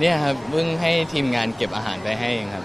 เนี่ยครับเพิ่งให้ทีมงานเก็บอาหารไปให้เองครับ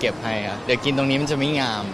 เก็บให้ครับเดี๋ยวกินตรงนี้มันจะไม่งาม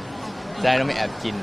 จะได้ต้องไม่แอบกิน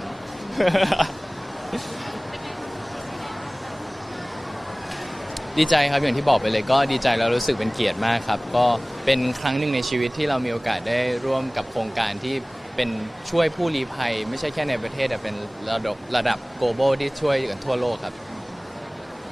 ดีใจครับอย่างที่บอกไปเลยก็ดีใจแล้วรู้สึกเป็นเกียรติมากครับ ก็เป็นครั้งหนึ่งในชีวิตที่เรามีโอกาสได้ร่วมกับโครงการที่เป็นช่วยผู้ลี้ภัย ไม่ใช่แค่ในประเทศแต่เป็นระดับระดับ global ที่ช่วยกันทั่วโลกครับ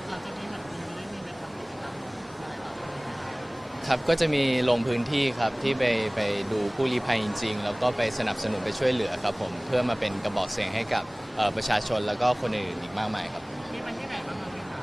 หลังจากนี้แบบมีได้มีไปทำกิจกรรมอะไรต่อไปไหมครับ ครับก็จะมีลงพื้นที่ครับที่ไปไปดูผู้ลี้ภัยจริง ๆ แล้วก็ไปสนับสนุนไปช่วยเหลือครับผมเพื่อมาเป็นกระบอกเสียงให้กับเอ่อประชาชนแล้วก็คนอื่นๆอีกมากมายครับมีไปที่ไหนบ้างครับพี่คะ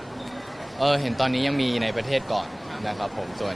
เออเห็นตอนนี้ยังมีในประเทศก่อนนะครับผมส่วน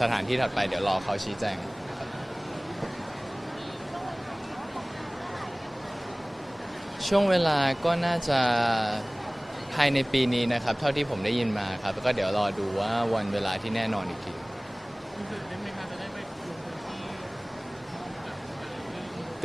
สถานที่ถัดไปเดี๋ยวรอเขาชี้แจงครับช่วงเวลาก็น่าจะภายในปีนี้นะครับ เท่าที่ผมได้ยินมาครับแล้วก็เดี๋ยวรอดูว่าวันเวลาที่แน่นอนอีกที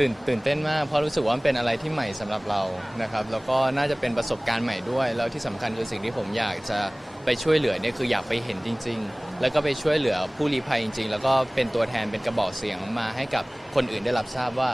ตื่นตื่นเต้นมากเพราะรู้สึกว่ามันเป็นอะไรที่ใหม่สำหรับเรานะครับ แล้วก็น่าจะเป็นประสบการณ์ใหม่ด้วย แล้วที่สำคัญคือสิ่งที่ผมอยากจะไปช่วยเหลือเนี่ยคืออยากไปเห็นจริง ๆ แล้วก็ไปช่วยเหลือผู้ลี้ภัยจริง ๆ แล้วก็เป็นตัวแทนเป็นกระบอกเสียงมาให้กับคนอื่นได้รับทราบว่า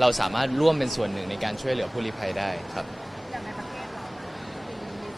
เราสามารถร่วมเป็นส่วนหนึ่งในการช่วยเหลือผู้ลี้ภัยได้ครับ อย่างในประเทศเรามีมี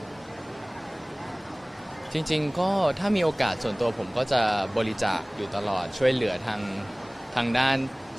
จริง ๆ ก็ถ้ามีโอกาสส่วนตัวผมก็จะบริจาคอยู่ตลอดช่วยเหลือทางทางด้าน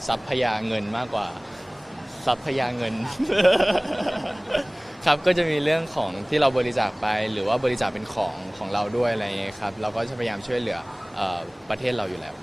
ทรัพยาเงินมากกว่าทรัพยาเงิน ครับก็จะมีเรื่องของที่เราบริจาคไป หรือว่าบริจาคเป็นของของเราด้วยอะไรอย่างเงี้ยครับเราก็จะพยายามช่วยเหลือเออประเทศเราอยู่แล้ว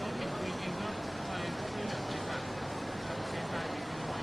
เราเห็นวีเองก็คอยช่วยเหลือในฝั่งทางเซนไซด์บ่อย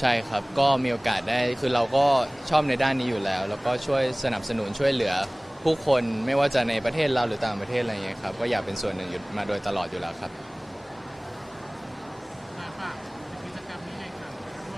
ใช่ครับ ก็มีโอกาสได้คือเราก็ชอบในด้านนี้อยู่แล้ว แล้วก็ช่วยสนับสนุนช่วยเหลือผู้คนไม่ว่าจะในประเทศเราหรือต่างประเทศอะไรอย่างเงี้ยครับก็อยากเป็นส่วนหนึ่งอยู่มาโดยตลอดอยู่แล้วครับ มาฝากกิจกรรมนี้หน่อยค่ะ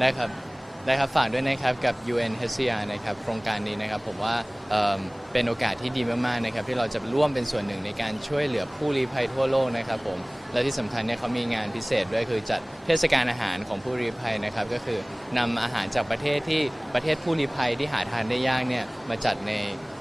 ได้ครับ ได้ครับฝากด้วยนะครับกับ UNHCR นะครับโครงการนี้นะครับผมว่าเอิ่มเป็นโอกาสที่ดีมากๆนะครับที่เราจะร่วมเป็นส่วนหนึ่งในการช่วยเหลือผู้ลี้ภัยทั่วโลกนะครับผมและที่สำคัญเนี่ยเขามีงานพิเศษด้วยคือจัดเทศกาลอาหารของผู้ลี้ภัยนะครับก็คือนำอาหารจากประเทศที่ประเทศผู้ลี้ภัยที่หาทานได้ยากเนี่ยมาจัดใน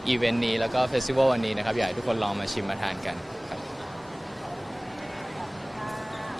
อีเวนต์นี้แล้วก็เฟสติวัลวันนี้นะครับอยากให้ทุกคนลองมาชิมมาทานกันครับ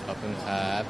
ขอบคุณครับ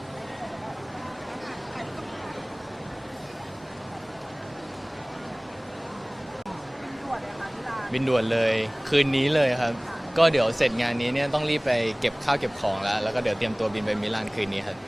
ด่วนเลยค่ะที่ร้าน บินด่วนเลยคืนนี้เลยครับ ก็เดี๋ยวเสร็จงานนี้เนี่ยต้องรีบไปเก็บข้าวเก็บของแล้ว แล้วก็เดี๋ยวเตรียมตัวบินไปมิลานคืนนี้ครับ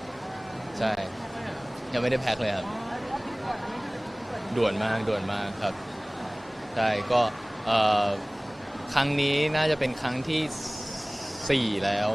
ใช่ ยังไม่ได้แพ็คเลยครับ ด่วนมากด่วนมากครับใช่ก็เอ่อครั้งนี้น่าจะเป็นครั้งที่ 4 แล้ว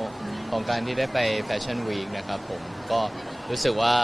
ของการที่ได้ไปแฟชั่นวีคนะครับผมก็รู้สึกว่า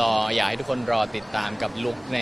รออยากให้ทุกคนรอติดตามกับลุคใน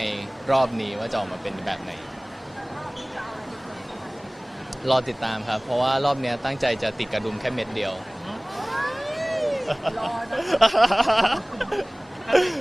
รอบนี้ว่าจะออกมาเป็นแบบไหน รอติดตามครับ เพราะว่ารอบเนี้ยตั้งใจจะติดกระดุมแค่เม็ดเดียว รอนะ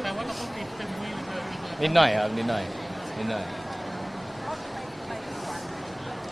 แปลว่าเราต้องติดเต็มที่เลยนิดหน่อยครับนิดหน่อยนิดหน่อย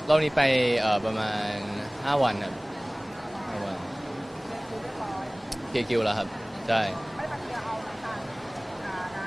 รอบนี้ไปเอ่อประมาณ 5 วันครับ5วันเคลียร์คิวแล้วครับ ใช่ไม่ปฏิเอาน้ำตาลกาน้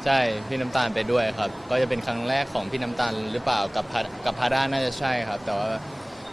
ำใช่พี่น้ำตาลไปด้วยครับ ก็จะเป็นครั้งแรกของพี่น้ำตาลหรือเปล่ากับพากับพาด้าน่าจะใช่ครับ แต่ว่า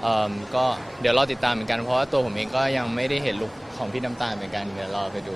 เอิ่มก็เดี๋ยวรอติดตามเหมือนกันเพราะว่าตัวผมเองก็ยังไม่ได้เห็นลุคของพี่น้ำตาลเหมือนกันเดี๋ยวรอไปดู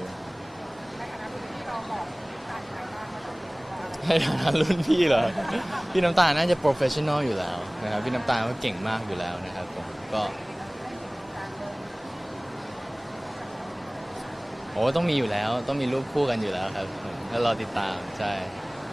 ในคณะที่เราบอกการใช้บ้างว่าจะมีอะไรให้ฐานะรุ่นพี่เหรอ พี่น้ำตาลน่าจะโปรเฟชชั่นอลอยู่แล้วนะครับพี่น้ำตาลก็เก่งมากอยู่แล้วนะครับผมก็โอ้ต้องมีอยู่แล้วต้องมีรูปคู่กันอยู่แล้วครับผมแล้วเราติดตามใช่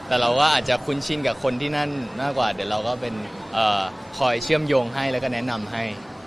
แต่เราก็อาจจะคุ้นชินกับคนที่นั่นมากกว่า เดี๋ยวเราก็เป็นเอ่อคอยเชื่อมโยงให้แล้วก็แนะนำให้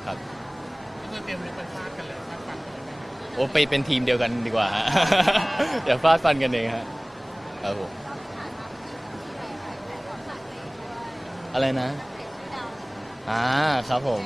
ครับก็คือเตรียมไว้เป็นฟาดกันเลยฟาดฟันกันเลยไหมครับโอ้ไปเป็นทีมเดียวกันดีกว่าฮะเดี๋ยวฟาดฟันกันเองฮะครับผมอะไรนะอ่าครับผม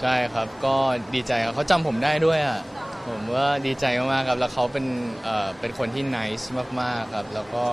ใช่ครับก็ดีใจครับเขาจำผมได้ด้วยอะ ผมว่าดีใจมากๆครับ แล้วเขาเป็นเอ่อเป็นคนที่ nice มากๆครับ แล้วก็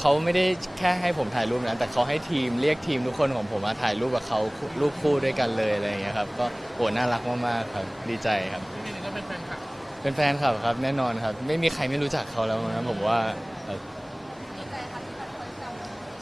เขาไม่ได้แค่ให้ผมถ่ายรูปนะ แต่เขาให้ทีมเรียกทีมทุกคนของผมมาถ่ายรูปกับเขารูปคู่ด้วยกันเลยอะไรอย่างเงี้ยครับ ก็โอ้น่ารักมากๆครับ ดีใจครับ พี่นี่ก็เป็นแฟนคลับเป็นแฟนคลับครับแน่นอนครับ ไม่มีใครไม่รู้จักเขาแล้วนะผมว่าเอ่อ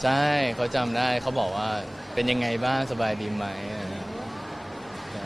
ใช่เขาจำได้เขาบอกว่าเป็นยังไงบ้างสบายดีไหมอะไรเงี้ย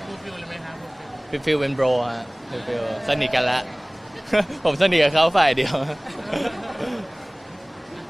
ฟูลฟิลเลยไหมครับ ฟิลฟิลเป็นโบรฮะฟิลฟิลสนิทกันละ ผมสนิทกับเขาฝ่ายเดียว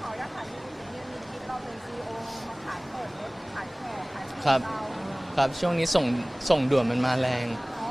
ขออนุญาตถามนิดนึงเนี่ยมีคลิปเราเป็นซีโอมาขายเปิดรถขายของขายของครับ เราครับช่วงนี้ส่งส่งด่วนมันมาแรง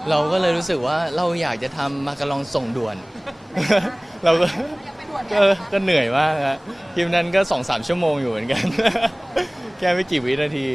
เราก็เลยรู้สึกว่าเราอยากจะทำมาการองส่งด่วน เราก็ ยังเป็นด่วนก็ก็เหนื่อยมากครับคลิปนั้นก็สองสามชั่วโมงอยู่เหมือนกัน แค่ไม่กี่วินาที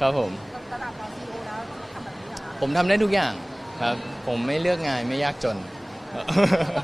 ครับผม ระดับเราซีโอแล้วทำแบบนี้เหรอคะผมทำได้ทุกอย่าง ครับ ผมไม่เลือกงานไม่ยากจน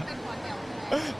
เป็นหัวแถว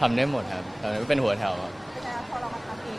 ทำได้หมดครับทำได้เป็นหัวแถวครับเป็นไงพอเรามาทำเอง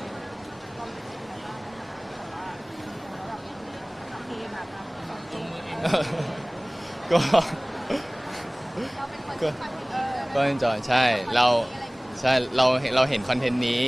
เราเป็นยังไงบ้างนะคะแบบว่าทำเองอะทำลงมือเองก็ เราเป็นคนก็ที่ทำเองก็เอนจอยใช่เราใช่เราเห็นเราเห็นคอนเทนต์นี้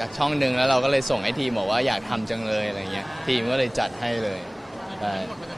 จากช่องหนึ่งแล้วเราก็เลยส่งให้ทีมบอกว่าอยากทำจังเลยอะไรเงี้ยทีมก็เลยจัดให้เลยใช่ ทั้งหมดมาจากพี่วินเลย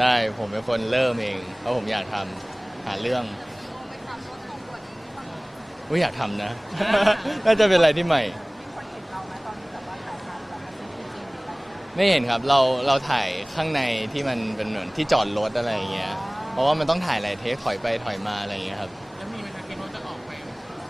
ได้ผมเป็นคนเริ่มเอง เพราะผมอยากทำหาเรื่องไปทำรถตำรวจเองที่ฝั่งอุ้ยอยากทำนะ น่าจะเป็นอะไรที่ใหม่มีคนเห็นเราไหมตอนที่แบบว่าถ่ายทำแบบมันเป็นจริงๆอะไรอย่างเงี้ยไม่เห็นครับ เราเราถ่ายข้างในที่มันเป็นเหมือนที่จอดรถอะไรอย่างเงี้ย เพราะว่ามันต้องถ่ายหลายเทคถอยไปถอยมาอะไรอย่างเงี้ยครับ แล้วมีไหมคะคิดว่าจะออกไป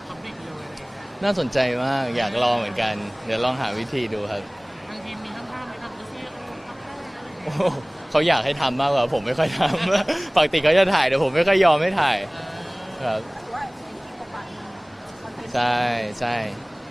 พับลิกเลยอะไรอย่างเงี้ยน่าสนใจมาก อยากลองเหมือนกัน เดี๋ยวลองหาวิธีดูครับ ทางทีมมีข้างๆไหมครับดูซิโอ้พับได้อะไรอย่างเงี้ยโอ้โห เขาอยากให้ทำมากกว่าผมไม่ค่อยทำ ปกติเขาจะถ่ายแต่ผมไม่ค่อยยอมให้ถ่ายครับใช่ใช่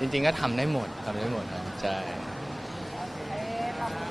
จริง ๆ ก็ทำได้หมดทำได้หมดครับใช่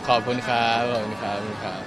ขอบคุณครับขอบคุณครับขอบคุณครับ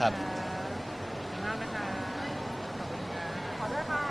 ครับ